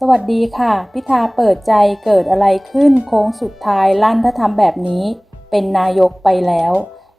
สวัสดีค่ะ พิธาเปิดใจเกิดอะไรขึ้นโค้งสุดท้ายลั่นถ้าทำแบบนี้ เป็นนายกไปแล้ว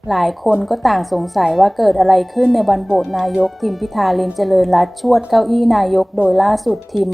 หลายคนก็ต่างสงสัยว่าเกิดอะไรขึ้นในวันโหวตนายกทิมพิธาลิมเจริญรัตชวดเก้าอี้นายกโดยล่าสุดทิม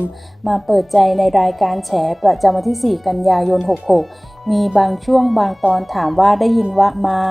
มาเปิดใจในรายการแฉประจำวันที่ 4 กันยายน 66 มีบางช่วงบางตอนถามว่าได้ยินว่ามา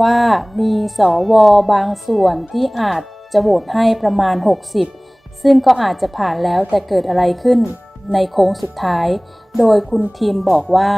ว่ามีสวบางส่วนที่อาจจะโหวตให้ประมาณ 60 ซึ่งก็อาจจะผ่านแล้วแต่เกิดอะไรขึ้นในโค้งสุดท้าย โดยคุณทีมบอกว่า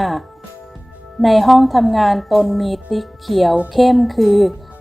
ในห้องทำงานตนมีติ๊กเขียวเข้มคือ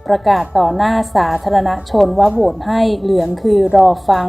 ประกาศต่อหน้าสาธารณชนว่าโหวตให้เหลืองคือรอฟัง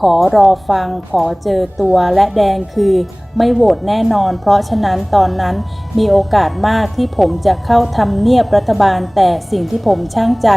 ขอรอฟังขอเจอตัวและแดงคือไม่โหวตแน่นอน เพราะฉะนั้นตอนนั้นมีโอกาสมากที่ผมจะเข้าทำเนียบรัฐบาล แต่สิ่งที่ผมช่างใจ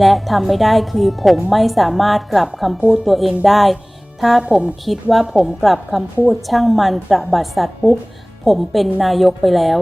และทำไม่ได้คือผมไม่สามารถกลับคำพูดตัวเองได้ ถ้าผมคิดว่าผมกลับคำพูดช่างมันตระบัดสัตว์ปุ๊บผมเป็นนายกไปแล้ว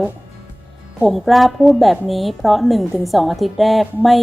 ผมกล้าพูดแบบนี้เพราะ 1-2 อาทิตย์แรกไม่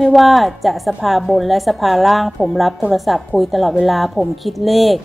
ไม่ว่าจะสภาบนและสภาล่าง ผมรับโทรศัพท์คุยตลอดเวลาผมคิดเลข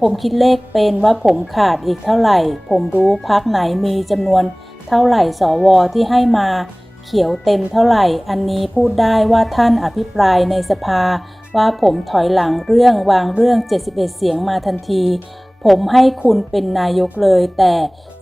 ผมคิดเลขเป็นว่าผมขาดอีกเท่าไหร่ ผมรู้พักไหนมีจำนวนเท่าไหร่สวที่ให้มา เขียวเต็มเท่าไหร่ อันนี้พูดได้ว่าท่านอภิปรายในสภา ว่าผมถอยหลังเรื่องวางเรื่อง 71 เสียงมาทันที ผมให้คุณเป็นนายกเลย แต่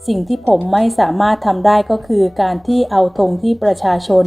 สิ่งที่ผมไม่สามารถทำได้ก็คือการที่เอาธงที่ประชาชน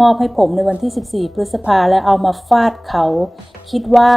มอบให้ผมในวันที่ 14 พฤษภาและเอามาฟาดเขา คิดว่า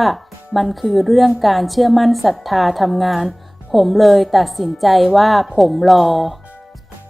มันคือเรื่องการเชื่อมั่นศรัทธาทำงาน ผมเลยตัดสินใจว่าผมรอ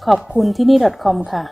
ขอบคุณที่นี่ .com ค่ะ